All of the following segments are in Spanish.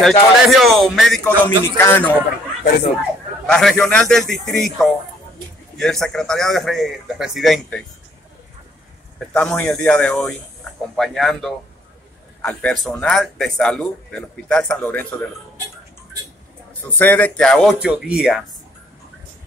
El Colegio Médico Dominicano, la Regional del Distrito y el Secretariado de, Residentes, estamos en el día de hoy acompañando al personal de salud del Hospital San Lorenzo de los Sucede que a ocho días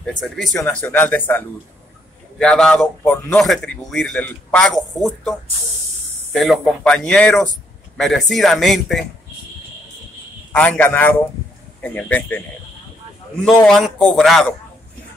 el Servicio Nacional de Salud le ha dado por no retribuirle el pago justo que los compañeros merecidamente han ganado en el mes de enero. No han cobrado.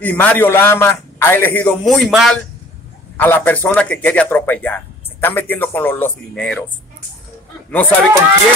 Y Mario Lama ha elegido muy mal a la persona que quiere atropellar. Se están metiendo con los, los mineros. No sabe con quién.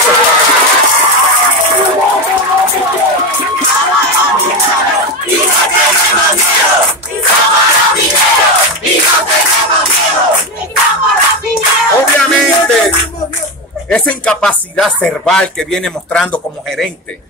Esa incapacidad cerval que viene mostrando como gerente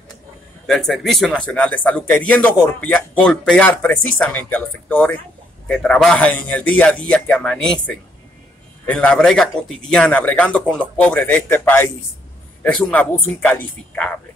del Servicio Nacional de Salud, queriendo golpear, golpear precisamente a los sectores que trabajan en el día a día, que amanecen en la brega cotidiana, bregando con los pobres de este país, es un abuso incalificable.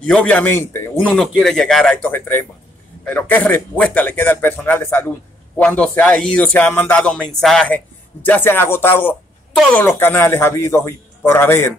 Y obviamente uno no quiere llegar a estos extremos, pero ¿qué respuesta le queda al personal de salud cuando se ha ido, se ha mandado mensajes, ya se han agotado todos los canales habidos y por haber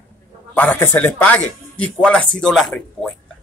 para que se les pague? ¿Y cuál ha sido la respuesta?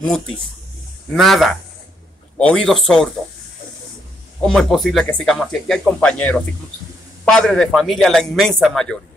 Mutis, nada, oídos sordos. ¿Cómo es posible que sigamos así? Aquí hay compañeros, padres de familia, la inmensa mayoría,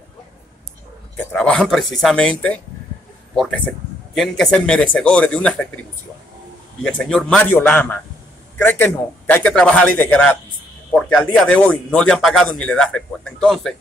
que trabajan precisamente porque se, tienen que ser merecedores de una retribución y el señor Mario Lama cree que no, que hay que trabajar de gratis, porque al día de hoy no le han pagado ni le da respuesta. Entonces,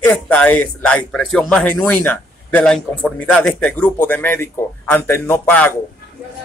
esta es la expresión más genuina de la inconformidad de este grupo de médicos ante el no pago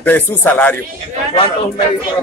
de su salario. ¿Cuántos médicos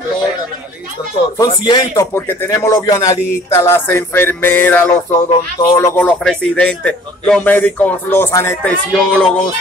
Son cientos, porque tenemos los bioanalistas, las enfermeras, los odontólogos, los residentes, los médicos, los anestesiólogos,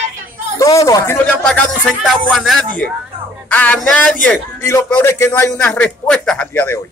todo. Aquí no le han pagado un centavo a nadie a nadie. Y lo peor es que no hay unas respuestas al día de hoy.